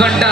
Ganda.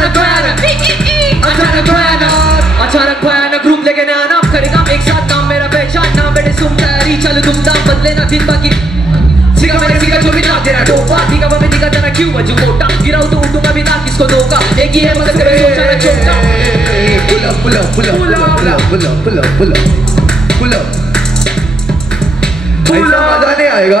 मज़ा नहीं आएगा।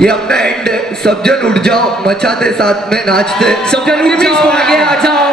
ये अपना एंड है। सब जन उठ जाओ मचाते साथ में नाचते। सब जन उठ जाओ आगे आ जाओ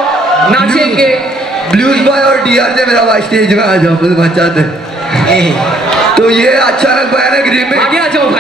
नाचेंगे। ब्लूज बॉय और डीआर ने मेरा स्टेज में आ जाओ मचाते। तो ये अच्छा लग पाया ना ग्रीन में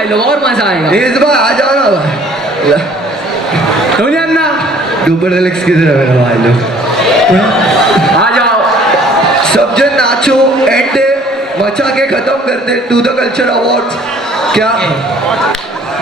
भाई लोग और मज़ा आएगा। इस बार आ जाओ ना सुनिए अन्ना डुबर रिलैक्स की तरह मेरा भाई लोग? आ जाओ। सब जन नाचो एंड मचा के खत्म कर दे टू द कल्चर अवार्ड क्या?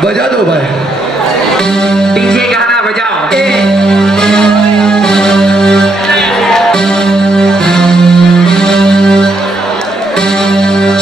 बजा दो भाई। डीजे गाना बजाओ।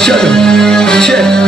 Shut up. Shut up.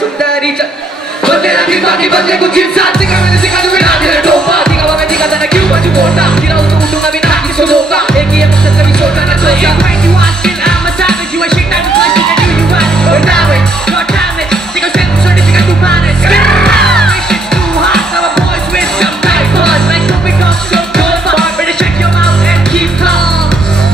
सुंदरी बंदे ना किस्मत नहीं बंदे कुछ इंसान सिखा मैंने सिखा तुम्हें ना दिया टोपा दिखा मैं दिखा था ना क्यों बचू बोटा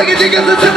like a dick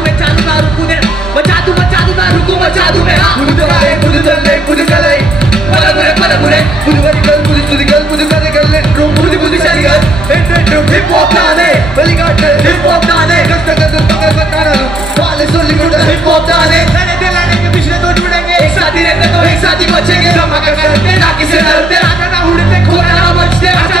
from Moody Moody Sharigan Intro Hip Hop Tane Veligatte Hip Hop Tane Kasta Kasta Kasta Kasta Kale Soli Kuda Hip Hop Tane Tane Tane Tane के पिछले तो टूटेंगे एक साथी ही रहते तो एक साथ ही बचेंगे धमाका करते ना किसे डरते आना ना उड़ते खोना ना बचते आना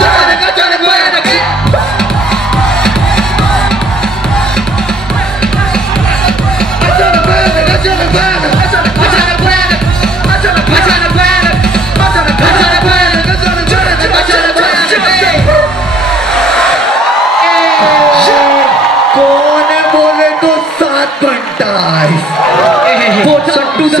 out to the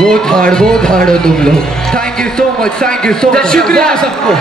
बहुत हार्ड बहुत हार्ड हो तुम लोग। Thank you so much thank you so much शुक्रिया सबको